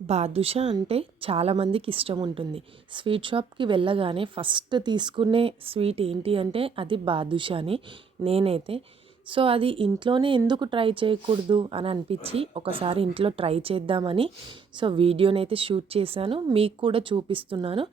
బాదుషా అంటే చాలామందికి ఇష్టం ఉంటుంది. స్వీట్ షాప్కి వెళ్ళగానే ఫస్ట్ తీసుకునే స్వీట్ ఏంటి అంటే అది బాదుషాని నేనైతే. సో అది ఇంట్లోనే ఎందుకు ట్రై చేయకూడదు అని అనిపించి ఒకసారి ఇంట్లో ట్రై చేద్దామని సో వీడియోని అయితే షూట్ చేశాను మీకు కూడా చూపిస్తున్నాను.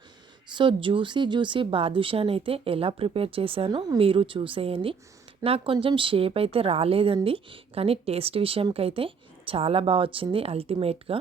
సో జ్యూసీ జ్యూసీ బాదుషానైతే అయితే ఎలా ప్రిపేర్ చేశానో మీరు చూసేయండి. నాకు కొంచెం షేప్ అయితే రాలేదండి కానీ టేస్ట్ విషయంకైతే చాలా బాగా వచ్చింది అల్టిమేట్గా.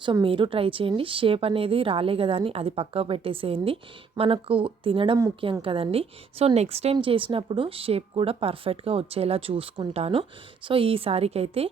సో మీరు ట్రై చేయండి. షేప్ అనేది రాలే కదా అని అది పక్కకు పెట్టేసేయండి. మనకు తినడం ముఖ్యం కదండి. సో నెక్స్ట్ టైం చేసినప్పుడు షేప్ కూడా పర్ఫెక్ట్గా వచ్చేలా చూసుకుంటాను. సో ఈసారికి అయితే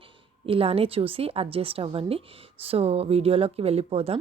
ఇలానే చూసి అడ్జస్ట్ అవ్వండి. సో వీడియోలోకి వెళ్ళిపోదాం.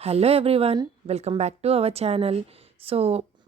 Hello everyone! Welcome back to our channel. So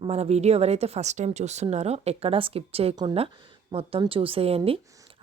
మన వీడియో ఎవరైతే ఫస్ట్ టైం చూస్తున్నారో ఎక్కడా స్కిప్ చేయకుండా మొత్తం చూసేయండి.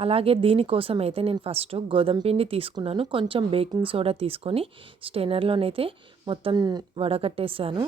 అలాగే దీనికోసం అయితే నేను ఫస్ట్ గోధుమ పిండి తీసుకున్నాను. కొంచెం బేకింగ్ సోడా తీసుకొని స్టెయినర్లోనైతే మొత్తం వడకట్టేసాను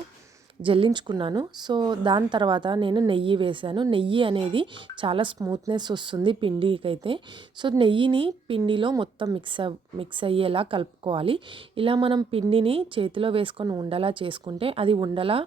జల్లించుకున్నాను. సో దాని తర్వాత నేను నెయ్యి వేశాను నెయ్యి అనేది చాలా స్మూత్నెస్ వస్తుంది పిండికైతే. సో నెయ్యిని పిండిలో మొత్తం మిక్స్ మిక్స్ అయ్యేలా కలుపుకోవాలి. ఇలా మనం పిండిని చేతిలో వేసుకొని ఉండలా చేసుకుంటే అది ఉండలా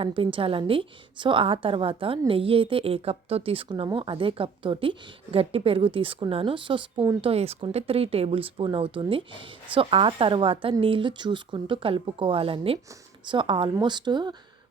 కనిపించాలండి. సో ఆ తర్వాత నెయ్యి అయితే ఏ కప్తో తీసుకున్నామో అదే కప్ తోటి గట్టి పెరుగు తీసుకున్నాను. సో స్పూన్తో వేసుకుంటే త్రీ టేబుల్ స్పూన్ అవుతుంది. సో ఆ తర్వాత నీళ్ళు చూసుకుంటూ కలుపుకోవాలండి. సో ఆల్మోస్ట్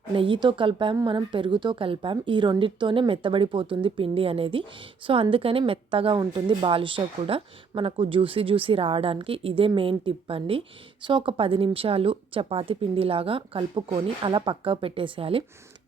నెయ్యితో కలిపాం మనం పెరుగుతో కలిపాం. ఈ రెండిటితోనే మెత్తబడిపోతుంది పిండి అనేది. సో అందుకని మెత్తగా ఉంటుంది బాలుషా కూడా. మనకు జ్యూసీ జ్యూసీ రావడానికి ఇదే మెయిన్ టిప్ అండి. సో ఒక పది నిమిషాలు చపాతీ పిండిలాగా కలుపుకొని అలా పక్కకు పెట్టేసేయాలి.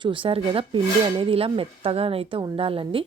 చూసారు కదా పిండి అనేది ఇలా మెత్తగానైతే ఉండాలండి.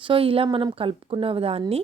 సో ఇలా మనం కలుపుకున్న దాన్ని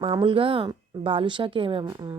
మామూలుగా బాలుషాకి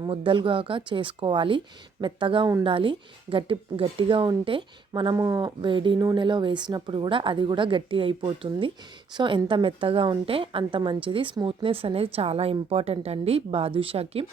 ముద్దలుగా చేసుకోవాలి. మెత్తగా ఉండాలి. గట్టి గట్టిగా ఉంటే మనము వేడి నూనెలో వేసినప్పుడు కూడా అది కూడా గట్టి అయిపోతుంది. సో ఎంత మెత్తగా ఉంటే అంత మంచిది. స్మూత్నెస్ అనేది చాలా ఇంపార్టెంట్ అండి బాదుషాకి.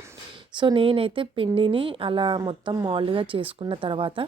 సో నేనైతే పిండిని అలా మొత్తం మాల్డ్గా చేసుకున్న తర్వాత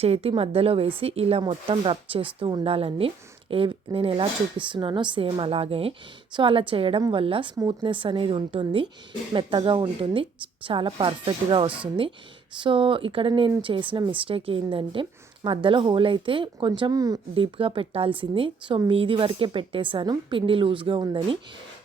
చేతి మధ్యలో వేసి ఇలా మొత్తం రబ్ చేస్తూ ఉండాలండి. ఏ నేను ఎలా చూపిస్తున్నానో సేమ్ అలాగే. సో అలా చేయడం వల్ల స్మూత్నెస్ అనేది ఉంటుంది. మెత్తగా ఉంటుంది. చాలా పర్ఫెక్ట్గా వస్తుంది. సో ఇక్కడ నేను చేసిన మిస్టేక్ ఏంటంటే మధ్యలో హోల్ అయితే కొంచెం డీప్గా పెట్టాల్సింది. సో మీది వరకే పెట్టేశాను. పిండి లూజ్గా ఉందని.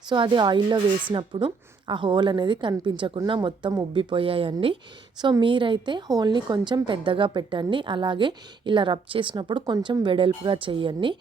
సో అది ఆయిల్లో వేసినప్పుడు ఆ హోల్ అనేది కనిపించకుండా మొత్తం ఉబ్బిపోయాయండి. సో మీరైతే హోల్ని కొంచెం పెద్దగా పెట్టండి. అలాగే ఇలా రబ్ చేసినప్పుడు కొంచెం వెడల్పుగా చేయండి.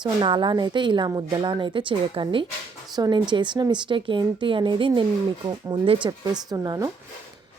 సో నాలానైతే ఇలా ముద్దలానైతే చేయకండి. సో నేను చేసిన మిస్టేక్ ఏంటి అనేది నేను మీకు ముందే చెప్పేస్తున్నాను.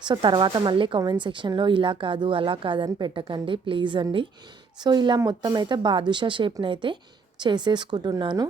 సో తర్వాత మళ్ళీ కామెంట్ సెక్షన్లో ఇలా కాదు అలా కాదని పెట్టకండి ప్లీజ్ అండి. సో ఇలా మొత్తం అయితే బాదుషా షేప్ని అయితే చేసేసుకుంటున్నాను.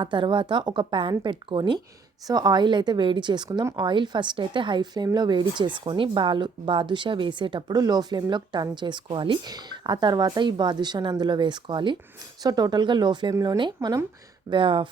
ఆ తర్వాత ఒక ప్యాన్ పెట్టుకొని సో ఆయిల్ అయితే వేడి చేసుకుందాం. ఆయిల్ ఫస్ట్ అయితే హై ఫ్లేమ్లో వేడి చేసుకొని బాలు బాదుషా వేసేటప్పుడు లో ఫ్లేమ్లో టర్న్ చేసుకోవాలి. ఆ తర్వాత ఈ బాదుషాని అందులో వేసుకోవాలి. సో టోటల్గా లో ఫ్లేమ్లోనే మనం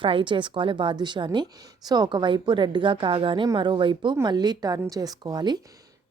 ఫ్రై చేసుకోవాలి బాదుషాని. సో ఒకవైపు రెడ్గా కాగానే మరోవైపు మళ్ళీ టర్న్ చేసుకోవాలి.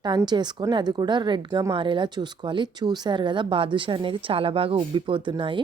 టర్న్ చేసుకొని అది కూడా రెడ్గా మారేలా చూసుకోవాలి. చూశారు కదా బాదుషా అనేది చాలా బాగా ఉబ్బిపోతున్నాయి.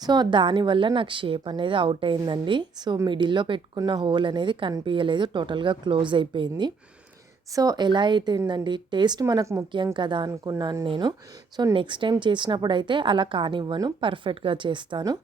సో దానివల్ల నాకు షేప్ అనేది అవుట్ అయిందండి. సో మిడిల్లో పెట్టుకున్న హోల్ అనేది కనిపించలేదు టోటల్గా క్లోజ్ అయిపోయింది. సో ఎలా అయితేందండి టేస్ట్ మనకు ముఖ్యం కదా అనుకున్నాను నేను. సో నెక్స్ట్ టైం చేసినప్పుడు అయితే అలా కానివ్వను. పర్ఫెక్ట్గా చేస్తాను.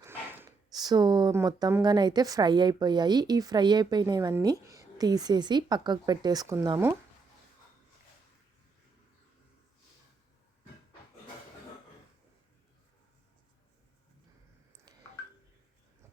సో మొత్తంగానైతే ఫ్రై అయిపోయాయి. ఈ ఫ్రై అయిపోయినవన్నీ తీసేసి పక్కకు పెట్టేసుకుందాము.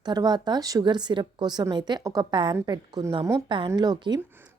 తర్వాత షుగర్ సిరప్ కోసం అయితే ఒక ప్యాన్ పెట్టుకుందాము. ప్యాన్లోకి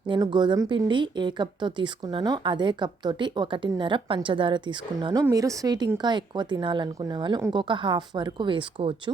నేను గోధుమ పిండి ఏ కప్తో తీసుకున్నానో అదే కప్ తోటి ఒకటిన్నర పంచదార తీసుకున్నాను. మీరు స్వీట్ ఇంకా ఎక్కువ తినాలనుకునే వాళ్ళు ఇంకొక హాఫ్ వరకు వేసుకోవచ్చు.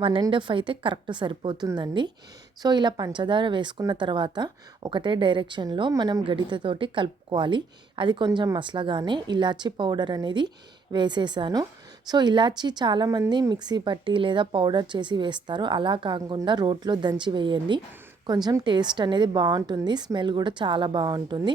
వన్ అండ్ హాఫ్ అయితే కరెక్ట్ సరిపోతుందండి. సో ఇలా పంచదార వేసుకున్న తర్వాత ఒకటే డైరెక్షన్లో మనం గడితతోటి కలుపుకోవాలి. అది కొంచెం మసలగానే ఇలాచీ పౌడర్ అనేది వేసేసాను. సో ఇలాచి చాలామంది మిక్సీ పట్టి లేదా పౌడర్ చేసి వేస్తారు. అలా కాకుండా రోట్లో దంచి వేయండి. కొంచెం టేస్ట్ అనేది బాగుంటుంది స్మెల్ కూడా చాలా బాగుంటుంది.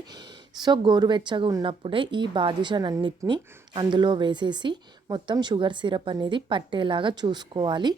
సో గోరువెచ్చగా ఉన్నప్పుడే ఈ బాదుషానన్నిటిని అందులో వేసేసి మొత్తం షుగర్ సిరప్ అనేది పట్టేలాగా చూసుకోవాలి.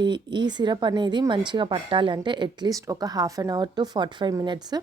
ఈ ఈ సిరప్ అనేది మంచిగా పట్టాలి అంటే అట్లీస్ట్ ఒక half an hour to forty five minutes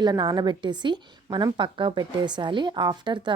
ఇలా నానబెట్టేసి మనం పక్కకు పెట్టేసేయాలి. After the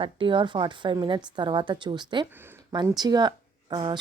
thirty or forty five minutes తర్వాత చూస్తే మంచిగా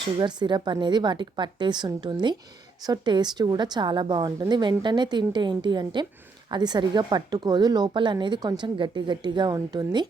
షుగర్ సిరప్ అనేది వాటికి పట్టేసి ఉంటుంది. సో టేస్ట్ కూడా చాలా బాగుంటుంది. వెంటనే తింటే ఏంటి అంటే అది సరిగా పట్టుకోదు. లోపల అనేది కొంచెం గట్టి గట్టిగా ఉంటుంది.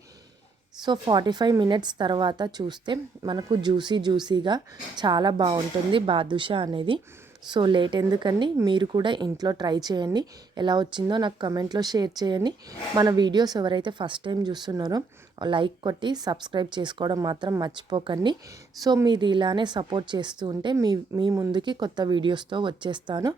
సో ఫార్టీ ఫైవ్ మినిట్స్ తర్వాత చూస్తే మనకు జ్యూసీ జ్యూసీగా చాలా బాగుంటుంది బాదుషా అనేది. సో లేట్ ఎందుకండి? మీరు కూడా ఇంట్లో ట్రై చేయండి. ఎలా వచ్చిందో నాకు కమెంట్లో షేర్ చేయండి. మన వీడియోస్ ఎవరైతే ఫస్ట్ టైం చూస్తున్నారో లైక్ కొట్టి సబ్స్క్రైబ్ చేసుకోవడం మాత్రం మర్చిపోకండి. సో మీరు ఇలానే సపోర్ట్ చేస్తూ ఉంటే మీ మీ ముందుకి కొత్త వీడియోస్తో వచ్చేస్తాను.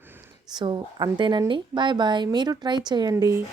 సో అంతేనండి. Bye bye. మీరు ట్రై చేయండి.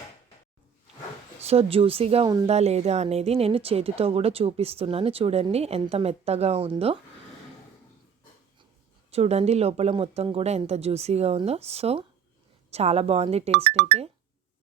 సో జ్యూసీగా ఉందా లేదా అనేది నేను చేతితో కూడా చూపిస్తున్నాను. చూడండి ఎంత మెత్తగా ఉందో. చూడండి లోపల మొత్తం కూడా ఎంత జ్యూసీగా ఉందో. సో చాలా బాగుంది టేస్ట్ అయితే.